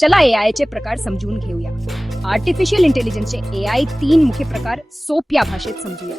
चला ए चे प्रकार समजून घेऊया. आर्टिफिशियल इंटेलिजन्सचे ए आय तीन मुख्य प्रकार सोप्या भाषेत समजूया.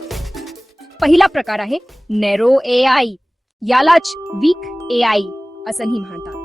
पहिला प्रकार आहे नेरो ए आय यालाच वीक ए आय असंही म्हणतात.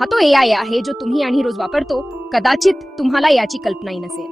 हा तो ए आय आहे जो तुम्ही आणि रोज वापरतो कदाचित तुम्हाला याची कल्पनाही नसेल.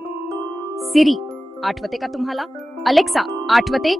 सिरी आठवते का तुम्हाला? अलेक्सा आठवते?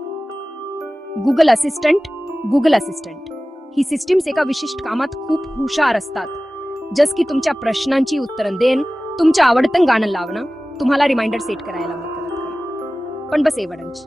गुगल असिस्टंट गुगल असिस्टंट ही सिस्टीम्स एका विशिष्ट कामात खूप हुशार असतात. जस की तुमच्या प्रश्नांची उत्तरं देण तुमच्या आवडतं गाणं लावणं तुम्हाला रिमाइंडर सेट करायला मदत पण बस एवढंच.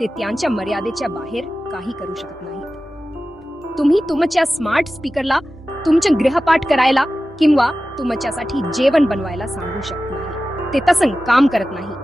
ते त्यांच्या मर्यादेच्या बाहेर काही करू शकत नाही तुम्ही तुमच्या स्मार्ट स्पीकरला तुमचं गृहपाठ करायला किंवा तुमच्यासाठी जेवण बनवायला सांगू शकत नाही. ते तसं काम करत नाही.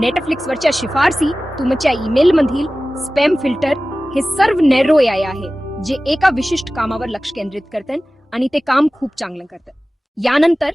नेटफ्लिक्सवरच्या शिफारसी तुमच्या ईमेल मधील स्पॅम फिल्टर हे सर्व नेरो आहे जे एका विशिष्ट कामावर लक्ष केंद्रित करतात आणि ते काम खूप चांगलं करतं यानंतर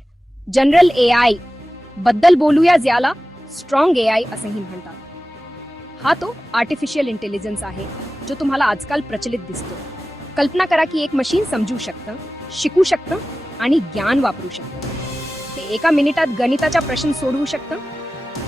जनरल ए आयबद्दल बोलूया ज्याला स्ट्रॉंग ए आय असंही म्हणतात. हा तो आर्टिफिशियल इंटेलिजन्स आहे जो तुम्हाला आजकाल प्रचलित दिसतो. कल्पना करा की एक मशीन समजू शकतं शिकू शकतं आणि ज्ञान वापरू शकतं. ते एका मिनिटात गणिताचा प्रश्न सोडवू शकतं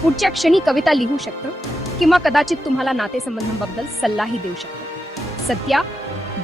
पुढच्या क्षणी कविता लिहू शकतं किंवा कदाचित तुम्हाला नातेसंबंधांबद्दल सल्लाही देऊ शकतं. सध्या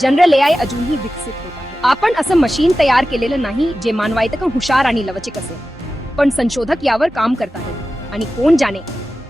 जनरल ए आय अजूनही विकसित होत आहे. आपण असं मशीन तयार केलेलं नाही जे मानवायतकं हुशार आणि लवचिक असेल. पण संशोधक यावर काम करत आहेत आणि कोण जाणे?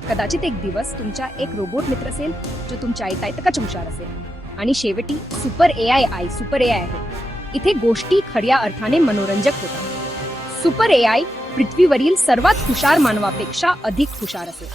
कदाचित एक दिवस तुमचा एक रोबोट मित्र असेल जो तुमच्या ऐतायतकाच हुशार असेल. आणि शेवटी super A I I super A I आहे. इथे गोष्टी खऱ्या अर्थाने मनोरंजक होतात. सुपर ए आय पृथ्वीवरील सर्वात हुशार मानवापेक्षा अधिक हुशार असेल.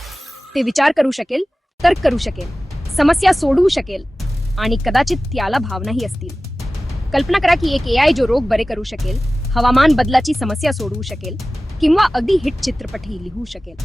ते विचार करू शकेल तर्क करू शकेल समस्या सोडवू शकेल आणि कदाचित त्याला भावनाही असतील. कल्पना करा की एक ए आय जो रोग बरे करू शकेल हवामान बदलाची समस्या सोडवू शकेल किंवा अगदी हिट चित्रपटही लिहू शकेल.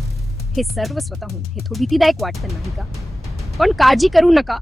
हे सर्व स्वतःहून हे थोडी भीतीदायक वाटतं नाही का? पण काळजी करू नका.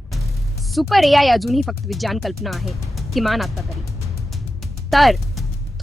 सुपर ए आय अजूनही फक्त विज्ञान कल्पना आहे किमान आता तरी. तर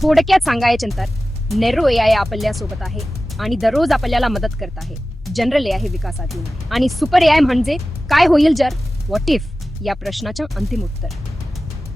थोडक्यात सांगायचे नंतर नेरो ए आय आपल्यासोबत आहे आणि दररोज आपल्याला मदत करत आहे. जनरल ए आय हे विकासाधीन आहे. आणि सुपर ए आय म्हणजे काय होईल जर? व्हॉट इफ या प्रश्नाचं अंतिम उत्तर.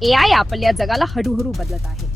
ए आय आपल्या जगाला हळूहळू बदलत आहे.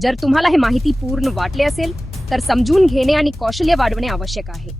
जर तुम्हाला हे माहिती पूर्ण वाटले असेल तर समजून घेणे आणि कौशल्य वाढवणे आवश्यक आहे.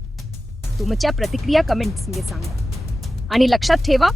तुमच्या प्रतिक्रिया कमेंट्समध्ये सांगा. आणि लक्षात ठेवा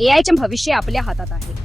ए आयचे भविष्य आपल्या हातात आहे.